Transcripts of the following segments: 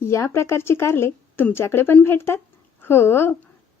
या प्रकारची कारले तुमच्याकडे पण भेटतात? हो.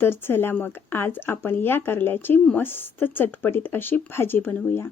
तर चला मग आज आपण या कारल्याची मस्त चटपटीत अशी भाजी बनवूया.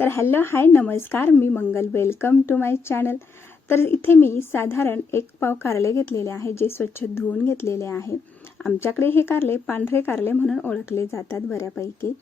तर हॅलो हाय नमस्कार मी Mangal welcome to my channel. तर इथे मी साधारण एक पाव कारले घेतलेले आहे जे स्वच्छ धुवून घेतलेले आहे. आमच्याकडे हे कारले पांढरे कारले म्हणून ओळखले जातात बऱ्यापैकी.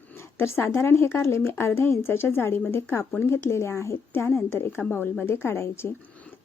तर साधारण हे कारले मी अर्ध्या इंचाच्या जाडीमध्ये कापून घेतलेले आहेत त्यानंतर एका बाउलमध्ये काढायचे.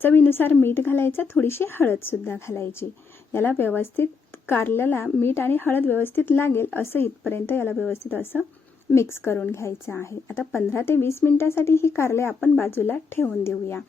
चवीनुसार मीठ घालायचं थोडीशी हळदसुद्धा घालायची. याला व्यवस्थित कारल्याला मीठ आणि हळद व्यवस्थित लागेल असं इथपर्यंत याला व्यवस्थित असं मिक्स करून घ्यायचं आहे. आता पंधरा ते वीस मिनिटासाठी ही कारले आपण बाजूला ठेवून देऊया.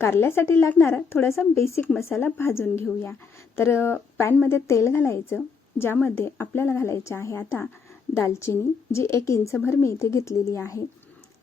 कारल्यासाठी लागणारा थोडासा बेसिक मसाला भाजून घेऊया. तर पॅनमध्ये तेल घालायचं. ज्यामध्ये आपल्याला घालायचे आहे आता दालचिनी जी एक इंचभर मी इथे घेतलेली आहे.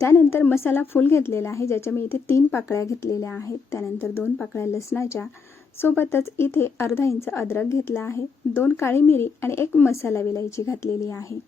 त्यानंतर मसाला फुल घेतलेला आहे ज्याच्या मी इथे तीन पाकळ्या घेतलेल्या आहेत. त्यानंतर दोन पाकळ्या लसणाच्या सोबतच इथे अर्धा इंच अद्रक घेतला आहे दोन काळी मिरी आणि एक मसाला विलायची घातलेली आहे.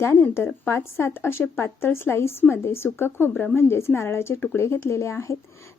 त्यानंतर पाच सात असे पातळ स्लाईसमध्ये सुकं खोबरं म्हणजेच नारळाचे तुकडे घेतलेले आहेत.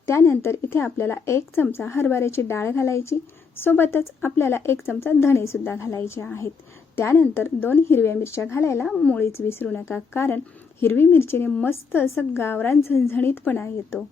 त्यानंतर इथे आपल्याला एक चमचा हरभऱ्याची डाळ घालायची सोबतच आपल्याला एक चमचा धणेसुद्धा घालायचे आहेत. त्यानंतर दोन हिरव्या मिरच्या घालायला मुळीच विसरू नका कारण हिरवी मिरचीने मस्त असं गावरान झणझणीतपणा येतो.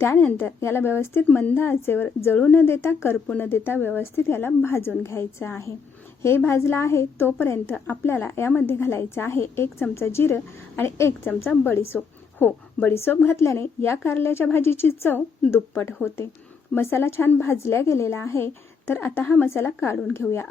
त्यानंतर याला व्यवस्थित मंद आचेवर जळू न देता करपू न देता व्यवस्थित याला भाजून घ्यायचं आहे. हे भाजलं आहे तोपर्यंत आपल्याला यामध्ये घालायचं आहे एक चमचा जिरं आणि एक चमचा बडीसोप. हो बडीसोप घातल्याने या कारल्याच्या भाजीची चव दुप्पट होते. मसाला छान भाजल्या गेलेला आहे. तर आता हा मसाला काढून घेऊया.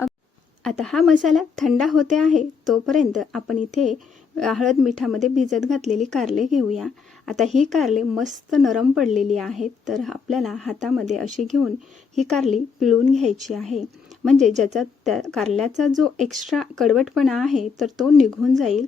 आता हा मसाला थंड होते आहे तोपर्यंत आपण इथे हळद मिठामध्ये भिजत घातलेली कारले घेऊया. आता ही कारले मस्त नरम पडलेली आहेत तर आपल्याला हातामध्ये अशी घेऊन ही कारली पिळून घ्यायची आहे. म्हणजे ज्याचा त्या कारल्याचा जो एक्स्ट्रा कडवटपणा आहे तर तो निघून जाईल.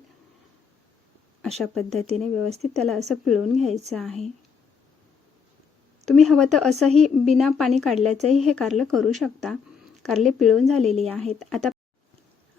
अशा पद्धतीने व्यवस्थित त्याला असं पिळून घ्यायचं आहे. तुम्ही हवं तर असंही बिना पाणी काढल्याचंही हे कारलं करू शकता. कारले पिळून झालेली आहेत. आता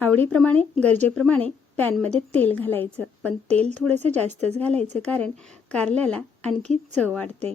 आवडीप्रमाणे गरजेप्रमाणे पॅनमध्ये तेल घालायचं. पण तेल थोडंसं जास्तच घालायचं कारण कारल्याला आणखी चव वाढते.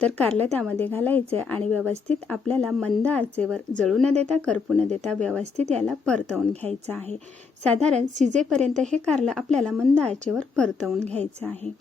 तर कारलं त्यामध्ये घालायचं आणि व्यवस्थित आपल्याला मंद आचेवर जळू न देता करपू न देता व्यवस्थित याला परतवून घ्यायचं आहे. साधारण शिजेपर्यंत हे कारलं आपल्याला मंद आचेवर परतवून घ्यायचं आहे.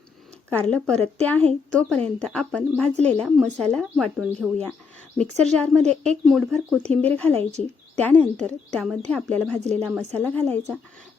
कारलं परतते आहे तोपर्यंत आपण भाजलेला मसाला वाटून घेऊया. मिक्सर जारमध्ये एक मूठभर कोथिंबीर घालायची. त्यानंतर त्यामध्ये आपल्याला भाजलेला मसाला घालायचा.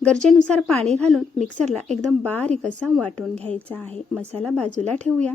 गरजेनुसार पाणी घालून मिक्सरला एकदम बारीक असा वाटून घ्यायचा आहे. मसाला बाजूला ठेवूया.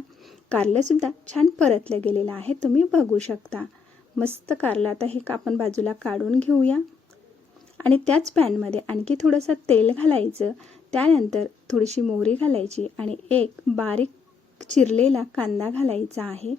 कारलंसुद्धा छान परतलं गेलेलं आहे तुम्ही बघू शकता. मस्त कारलं आता हे आपण बाजूला काढून घेऊया. आणि त्याच पॅनमध्ये आणखी थोडंसं तेल घालायचं. त्यानंतर थोडीशी मोहरी घालायची आणि एक बारीक चिरलेला कांदा घालायचा आहे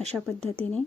अशा पद्धतीने.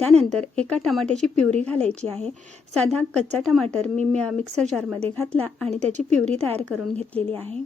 त्यानंतर एका टमाट्याची प्युरी घालायची आहे. साधा कच्चा टमाटर मी मिक्सर जारमध्ये घातला आणि त्याची प्युरी तयार करून घेतलेली आहे.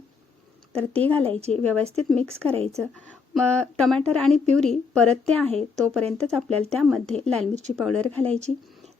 तर ती घालायची व्यवस्थित मिक्स करायचं. मग टमाटर आणि प्युरी परतते आहे तोपर्यंतच आपल्याला त्यामध्ये लाल मिरची पावडर घालायची.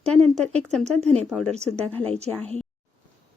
त्यानंतर एक चमचा धने पावडरसुद्धा घालायची आहे.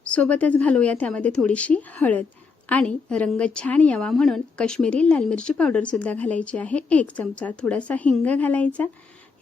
सोबतच घालूया त्यामध्ये थोडीशी हळद. आणि रंग छान यावा म्हणून कश्मीरी लाल मिरची पावडरसुद्धा घालायची आहे. एक चमचा थोडासा हिंग घालायचा.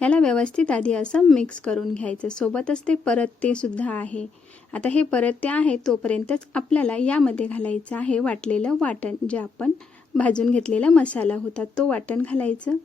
ह्याला व्यवस्थित आधी असं मिक्स करून घ्यायचं. सोबतच ते परतते सुद्धा आहे. आता हे परतते आहे तोपर्यंतच आपल्याला यामध्ये घालायचं आहे वाटलेलं वाटण जे आपण भाजून घेतलेला मसाला होता तो वाटण घालायचं.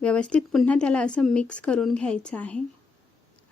व्यवस्थित पुन्हा त्याला असं मिक्स करून घ्यायचं आहे.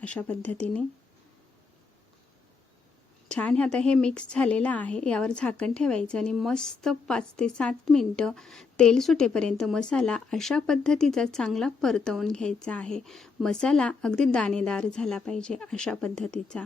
अशा पद्धतीने. छान आता हे मिक्स झालेलं आहे. यावर झाकण ठेवायचं आणि मस्त पाच ते सात मिनटं तेल सुटेपर्यंत मसाला अशा पद्धतीचा चांगला परतवून घ्यायचा आहे. मसाला अगदी दाणेदार झाला पाहिजे अशा पद्धतीचा.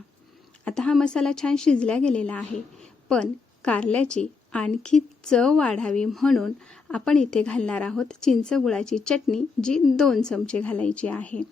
आता हा मसाला छान शिजला गेलेला आहे. पण कारल्याची आणखी चव वाढावी म्हणून आपण इथे घालणार आहोत चिंच गुळाची चटणी जी दोन चमचे घालायची आहे.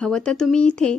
हवं तर तुम्ही इथे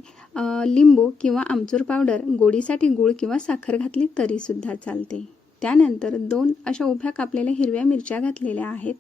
लिंबू किंवा आमचूर पावडर गोडीसाठी गूळ किंवा साखर घातली तरीसुद्धा चालते. त्यानंतर दोन अशा उभ्या कापलेल्या हिरव्या मिरच्या घातलेल्या आहेत.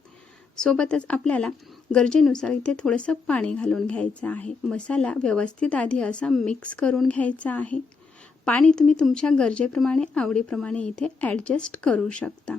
सोबतच आपल्याला गरजेनुसार इथे थोडंसं पाणी घालून घ्यायचं आहे. मसाला व्यवस्थित आधी असा मिक्स करून घ्यायचा आहे. पाणी तुम्ही तुमच्या गरजेप्रमाणे आवडीप्रमाणे इथे ॲडजस्ट करू शकता.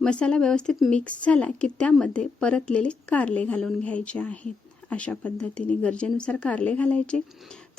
मसाला व्यवस्थित मिक्स झाला की त्यामध्ये परतलेले कारले घालून घ्यायचे आहेत. अशा पद्धतीने गरजेनुसार कारले घालायचे.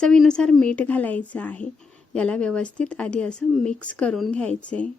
चवीनुसार मीठ घालायचं आहे. याला व्यवस्थित आधी असं मिक्स करून घ्यायचे.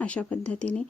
अशा पद्धतीने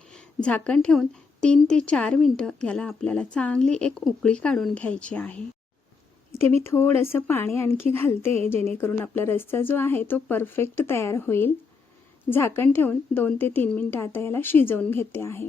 झाकण ठेवून तीन ते चार मिनटं याला आपल्याला चांगली एक उकळी काढून घ्यायची आहे. इथे मी थोडंसं पाणी आणखी घालते जेणेकरून आपला रस्सा जो आहे तो परफेक्ट तयार होईल. झाकण ठेवून दोन ते तीन मिनटं आता याला शिजवून घेते आहे.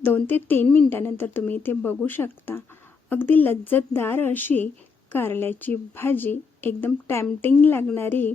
दोन ते तीन मिनटानंतर तुम्ही इथे बघू शकता अगदी लज्जतदार अशी कारल्याची भाजी एकदम टॅम्पटिंग लागणारी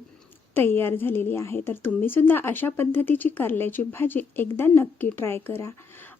तयार झालेली आहे. तर तुम्हीसुद्धा अशा पद्धतीची कारल्याची भाजी एकदा नक्की ट्राय करा.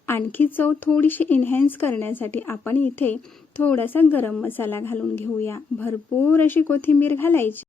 आणखी चव थोडीशी इन्हॅन्स करण्यासाठी आपण इथे थोडासा गरम मसाला घालून घेऊया. भरपूर अशी कोथिंबीर घालायची.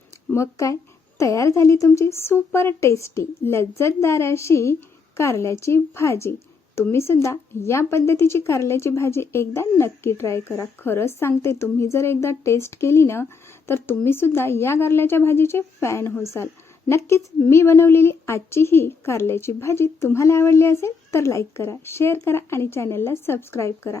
मग काय? तयार झाली तुमची सुपर टेस्टी लज्जतदार अशी कारल्याची भाजी. तुम्ही सुद्धा या पद्धतीची कारल्याची भाजी एकदा नक्की ट्राय करा. खरंच सांगते तुम्ही जर एकदा टेस्ट केली ना तर तुम्ही सुद्धा या कारल्याच्या भाजीचे फॅन होसाल. नक्कीच मी बनवलेली आजची ही कारल्याची भाजी तुम्हाला आवडली असेल तर लाईक करा शेअर करा आणि चॅनलला सबस्क्राईब करा.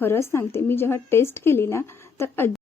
खरंच सांगते मी जेव्हा टेस्ट केली ना तर अज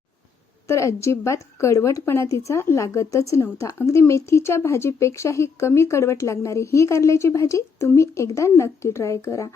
तर अजिबात कडवटपणा तिचा लागतच नव्हता. अगदी मेथीच्या भाजीपेक्षाही कमी कडवट लागणारी ही कारल्याची भाजी तुम्ही एकदा नक्की ट्राय करा.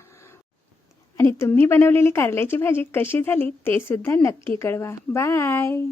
आणि तुम्ही बनवलेली कारल्याची भाजी कशी झाली ते सुद्धा नक्की कळवा. बाय